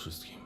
wszystkim.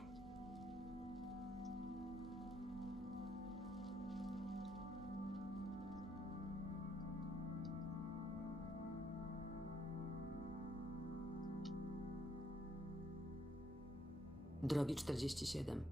Drogi 47.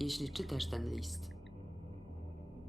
Jeśli czytasz ten list,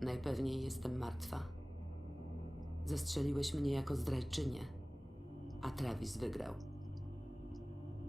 najpewniej jestem martwa. Zastrzeliłeś mnie jako zdrajczynię, a Travis wygrał.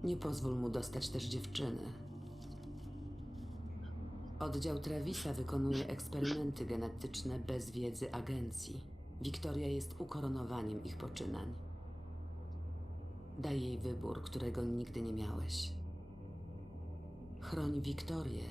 Nie pozwól mu dostać też dziewczyny. Oddział Travisa wykonuje eksperymenty genetyczne bez wiedzy agencji. Wiktoria jest ukoronowaniem ich poczynań. Daj jej wybór, którego nigdy nie miałeś. Chroń Wiktorię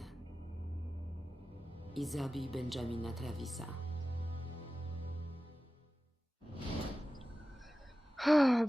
i zabij Benjamina Travisa.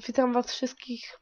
Witam was wszystkich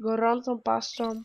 gorącą paszczą,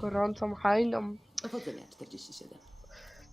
gorącą hajną. Powodzenia 47.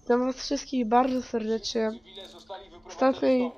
Witam was wszystkich bardzo serdecznie wyprowadzeni ostatniej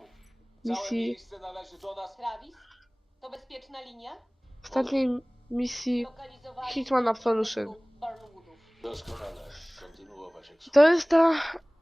misji, miejsce należy do nas. Travis? To bezpieczna linia? w ostatniej misji Hitman Absolution. Doskonale. Kontynuować. To jest ta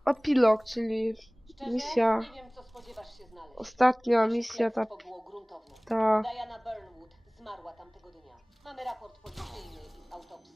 epilog, czyli Szczerze, Misja- nie wiem, co spodziewasz się znaleźć. ostatnia misja, ta, Śledztwo było gruntowne. ta Diana Burnwood zmarła tamtego dnia. Mamy raport policyjny i z autopsji.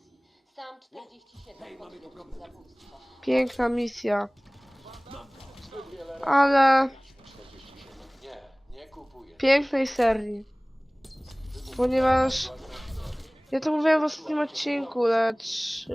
Sam 47 potwierdził zabójstwo. piękna misja. Ale 47. Nie, nie kupuję. pięknej serii. Ponieważ ja to mówiłem w ostatnim odcinku, lecz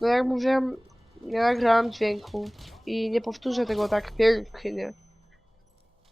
no jak mówiłem, nie nagrałam dźwięku i nie powtórzę tego tak pięknie.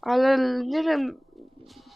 Ale nie wiem,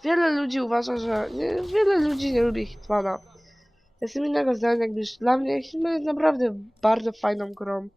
wiele ludzi uważa, że nie, wiele ludzi nie lubi Hitmana. Jestem innego zdania, gdyż dla mnie Hitman jest naprawdę bardzo fajną grą.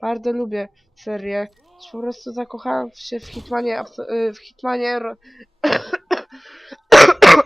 Bardzo lubię serię. Po prostu zakochałem się w Hitmanie, y, w Hitmanie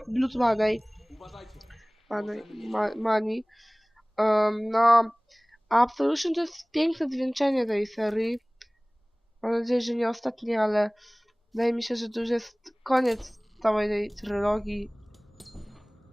Blood Money. Money. Um, no, Absolution to jest piękne zwieńczenie tej serii. Mam nadzieję, że nie ostatnie, ale wydaje mi się, że to już jest koniec całej tej trylogii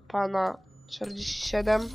pana 47.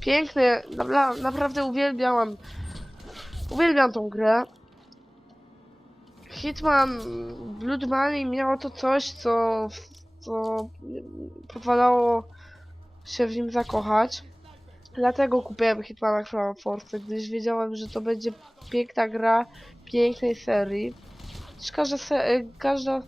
Piękny, napra naprawdę uwielbiałam, uwielbiam tą grę. Hitman Blood Money miało to coś, co, co pozwalało się w nim zakochać. Dlatego kupiłem Hitmana Crown Force, gdyż wiedziałem, że to będzie piękna gra pięknej serii. Gdyż każda, se y, każda,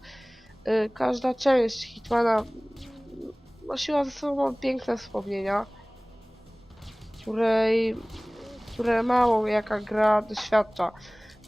y, każda część Hitmana nosiła ze sobą piękne wspomnienia, której, które mało jaka gra doświadcza.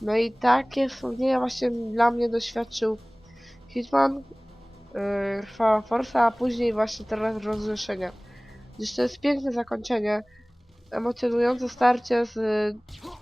No i takie wspomnienia właśnie dla mnie doświadczył Hitman, yy, Krwawa a później właśnie teraz rozrzeszenie. Gdyż to jest piękne zakończenie, emocjonujące starcie z,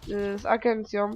yy, z agencją,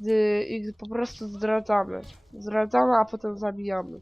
gdy ich po prostu zdradzamy. Zdradzamy, a potem zabijamy.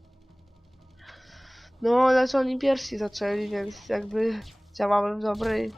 No, lecz oni pierwsi zaczęli, więc jakby działamy w dobrej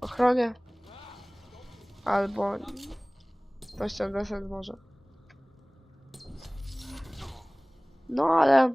ochronie. Albo coś tam desent może. No ale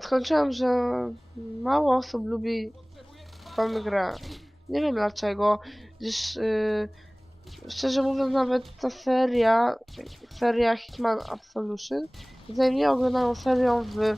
skończyłem, że mało osób lubi tą grę. Nie wiem dlaczego, gdyż yy, szczerze mówiąc nawet ta seria, seria Hitman Absolution najmniej oglądaną serią w,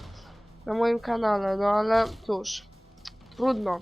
na moim kanale, no ale cóż, trudno.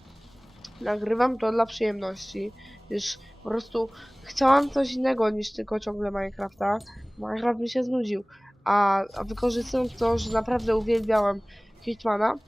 Nagrywam to dla przyjemności, gdyż po prostu chciałam coś innego niż tylko ciągle Minecrafta. Minecraft mi się znudził. A, a wykorzystując to, że naprawdę uwielbiałem Hitmana,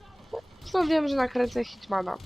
to wiem, że nakręcę Hitmana.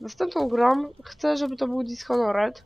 Następną grą chcę, żeby to był Dishonored.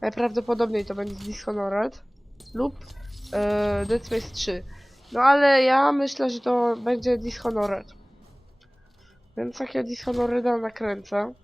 Najprawdopodobniej to będzie Dishonored. Lub e, Dead Space 3. No ale ja myślę, że to będzie Dishonored. Więc takiego Dishonoreda nakręcę.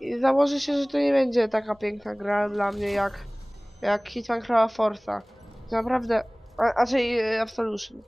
I założę się, że to nie będzie taka piękna gra dla mnie jak, jak Hitman Crown Forza. Naprawdę, a, raczej e, Absolution.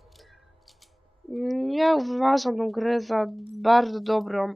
Ja uważam tą grę za bardzo dobrą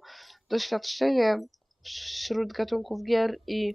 doświadczenie wśród gatunków gier i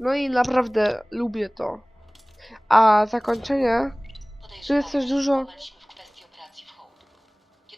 no i naprawdę lubię to. A zakończenie Tu jest też dużo-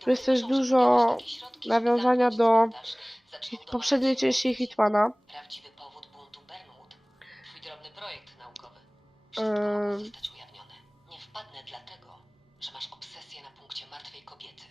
tu jest też dużo nawiązania do poprzedniej części Hitmana. Prawdziwy powód buntu Bernwood. Twój drobny projekt naukowy. Wszystko mogło zostać ujawnione. Nie wpadnę dlatego, że masz obsesję na punkcie martwej kobiety.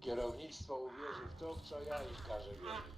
Kierownictwo uwierzy w to, w co ja im każę wierzyć.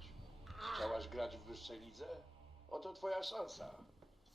Chciałaś grać w wyższej lidze? Oto twoja szansa.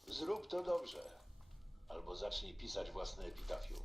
Zrób to dobrze. Albo zacznij pisać własne epitafium.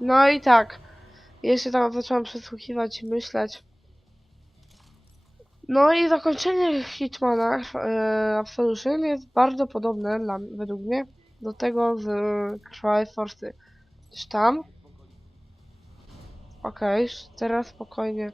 No i tak. Jeszcze tam zaczęłam przesłuchiwać i myśleć. No i zakończenie Hitmana e, Absolution jest bardzo podobne dla, według mnie do tego z Krwawej Forsy. Gdzieś tam. Okej, teraz spokojnie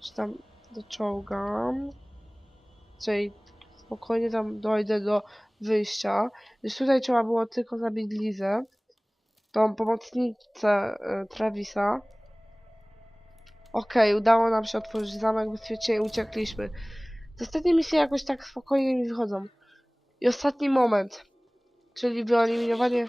się tam doczołgam. Czyli spokojnie tam dojdę do wyjścia. Gdyż tutaj trzeba było tylko zabić Lizę tą pomocnicę e, Travisa. Okej, udało nam się otworzyć zamek bezpiecznie i uciekliśmy. Z ostatniej misji jakoś tak spokojnie mi wychodzą. I ostatni moment, czyli wyeliminowanie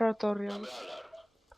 alarm.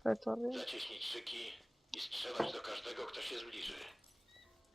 Praetorian. Zaciśnić szyki i strzelać do każdego, kto się zbliży.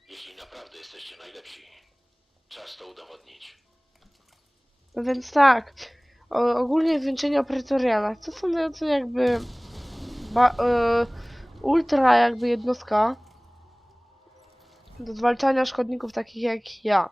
Jeśli naprawdę jesteście najlepsi, czas to udowodnić. No więc tak, o, ogólnie zwieńczenie o Praetorianach. To są tacy jakby ba, e, ultra jakby jednostka do zwalczania szkodników takich jak ja.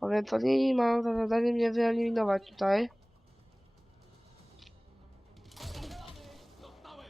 A więc oni mają za zadanie mnie wyeliminować tutaj.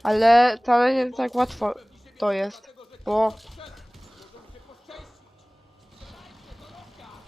Ale wcale nie tak łatwo to jest, bo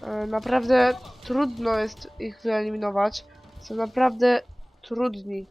e, naprawdę trudno jest ich wyeliminować. Są naprawdę trudni.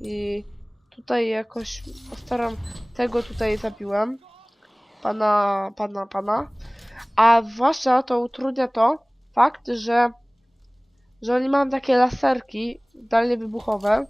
I tutaj jakoś postaram tego tutaj zabiłem. Pana, pana, pana. A zwłaszcza to utrudnia to fakt, że że oni mają takie laserki zdalnie wybuchowe.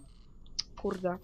Kurde.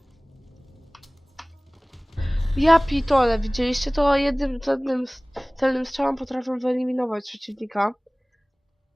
Ja pitole, widzieliście to? Jednym celnym, celnym strzałem potrafią wyeliminować przeciwnika.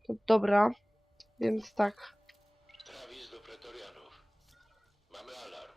No, dobra, więc tak. Travis do Pretorianów. Mamy alarm.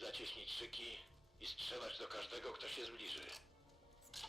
Zaciśnić szyki i strzelać do każdego, kto się zbliży.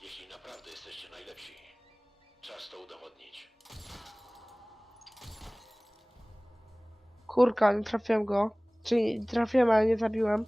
Jeśli naprawdę jesteście najlepsi, czas to udowodnić. Kurka, nie trafiłem go. Czyli trafiłem, ale nie zabiłem.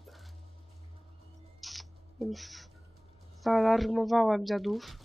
Więc zaalarmowałem dziadów.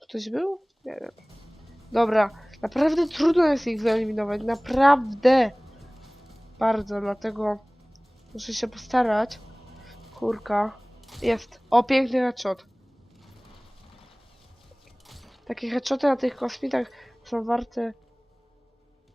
Ktoś był? Nie wiem. Dobra, naprawdę trudno jest ich wyeliminować. Naprawdę! Bardzo, dlatego muszę się postarać. Kurka. Jest. O, piękny headshot. Takie headshoty na tych kosmitach są warte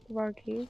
uwagi.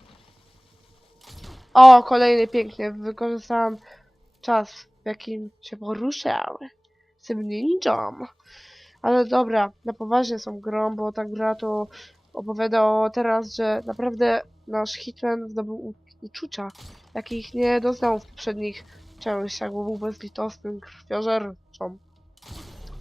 O, kolejny pięknie. Wykorzystałam czas, w jakim się poruszał. Z tym ninją. Ale dobra, na poważnie są grą, bo ta gra to opowiada teraz, że naprawdę nasz Hitman zdobył uczucia, jakich nie doznał w poprzednich częściach, bo był bezlitosnym krwiożerczą.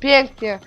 Pięknie!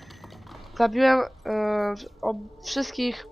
Zabiłem e, ob- wszystkich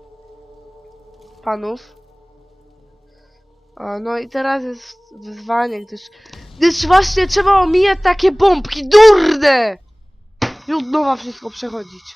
panów. A, no i teraz jest wyzwanie, gdyż... Gdyż właśnie trzeba omijać takie bombki, durde! I od nowa wszystko przechodzić.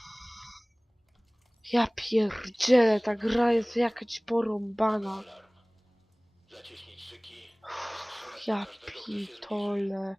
Ja pierdzielę, ta gra jest jakaś porąbana. Alarm. Zaciśnić szyki i strzelać Ja pitole.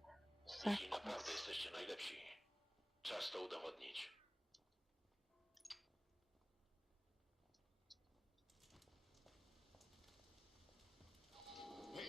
Jesteście najlepsi, czas to udowodnić.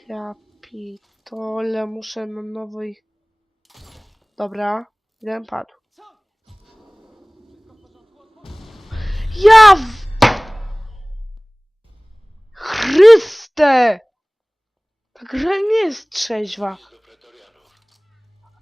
Ja pitole, muszę na nowo. Dobra, jeden padł. Ja w... Chryste! Gra nie jest trzeźwa.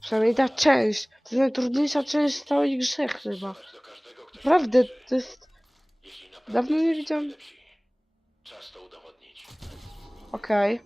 Przynajmniej ta część. To jest najtrudniejsza część całej grze chyba. Naprawdę, to jest... Dawno nie widziałem-. Okej.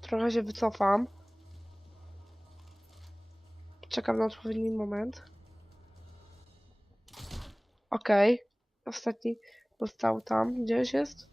Trochę się wycofam. Czekam na odpowiedni moment. Okej. Ostatni został tam. Gdzieś jest?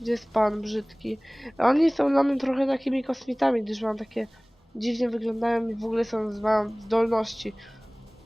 Gdzie jest pan brzydki? Oni są dla mnie trochę takimi kosmitami, gdyż mam takie dziwnie wyglądają i w ogóle są z zdolności.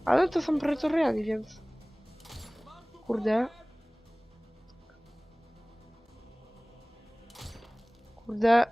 Ale to są pretoriani, więc... Kurde. Kurde.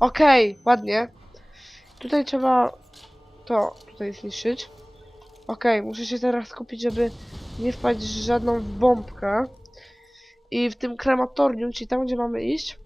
Okej, ładnie. Tutaj trzeba to tutaj zniszczyć. Okej, muszę się teraz skupić, żeby nie wpaść w żadną bombkę. I w tym krematorium, czyli tam, gdzie mamy iść,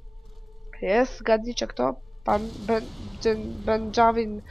jest, zgadnijcie kto? Pan ben, ben, Benjamin,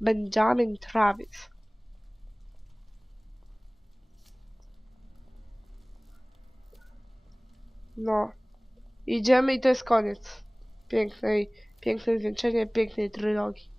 Benjamin Travis. No. Idziemy i to jest koniec. Pięknej, piękne zwieńczenie, pięknej trylogii.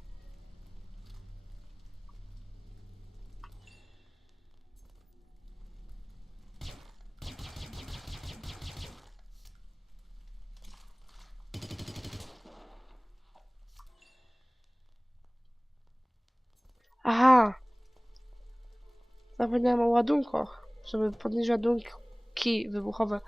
Zapomniałem o ładunkach, żeby podnieść ładunki wybuchowe.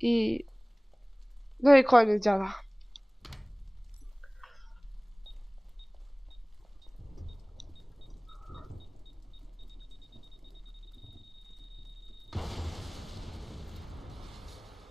I... No i koniec działa.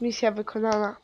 Misja wykonana.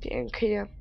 Pięknie.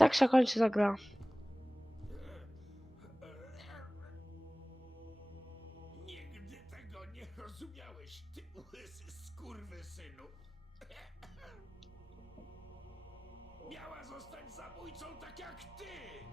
Tak się kończy ta gra. Nigdy tego nie rozumiałeś, ty łysy skurwysynu. Miała zostać zabójcą tak jak ty.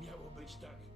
Miało być tak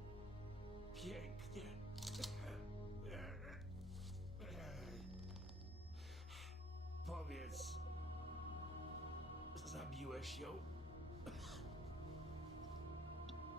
zabiłeś ją?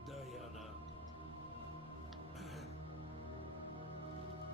Diana.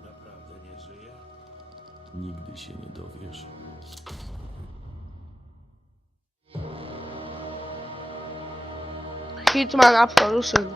Naprawdę nie żyje? Nigdy się nie dowiesz. Hitman Absolution.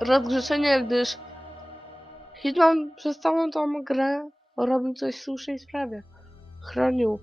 Rozgrzeszenie, gdyż Hitman przez całą tą grę robił coś w słusznej sprawie. Chronił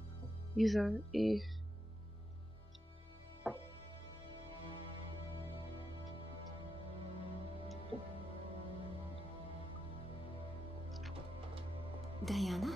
Izę i... Diana?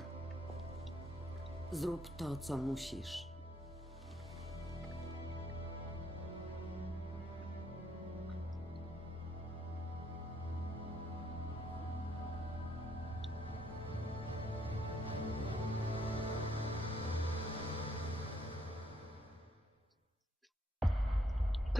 Zrób to, co musisz.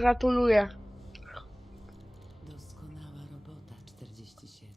Gratuluję. Doskonała robota, 47.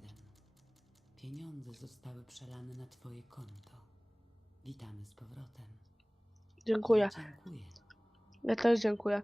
Pieniądze zostały przelane na twoje konto. Witamy z powrotem. Dziękuję. Dziękuję. Ja też dziękuję.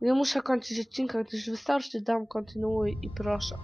Nie muszę kończyć odcinka, gdyż wystarczy dam kontynuuj i proszę.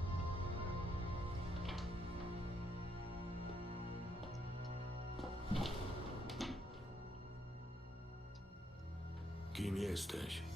Kim jesteś?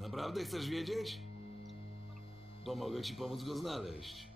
Naprawdę chcesz wiedzieć? Pomogę ci pomóc go znaleźć.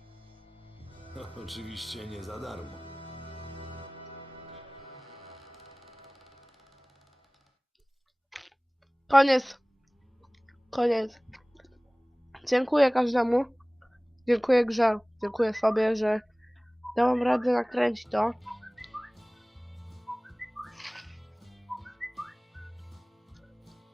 Oczywiście nie za darmo. Koniec. Koniec. Dziękuję każdemu. Dziękuję grze. Dziękuję sobie, że dałam radę nakręcić to.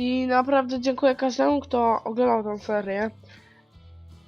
I naprawdę dziękuję każdemu, kto oglądał tę serię.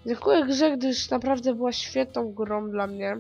Dziękuję grze, gdyż naprawdę była świetną grą dla mnie.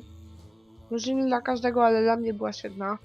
Może nie dla każdego, ale dla mnie była świetna.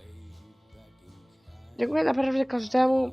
Dziękuję naprawdę każdemu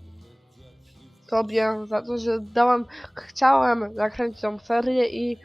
tobie za to, że dałam, chciałem nakręcić tą serię i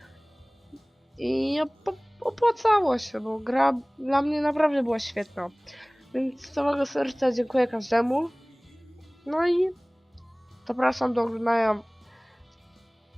i op- opłacało się, bo gra dla mnie naprawdę była świetna. Więc z całego serca dziękuję każdemu. No i zapraszam do oglądania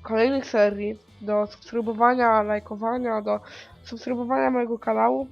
kolejnych serii, do subskrybowania, lajkowania, do subskrybowania mojego kanału,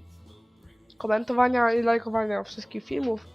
komentowania i lajkowania wszystkich filmów.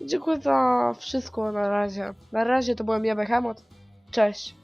Dziękuję za wszystko na razie. Na razie to byłem ja Behemoth. Cześć.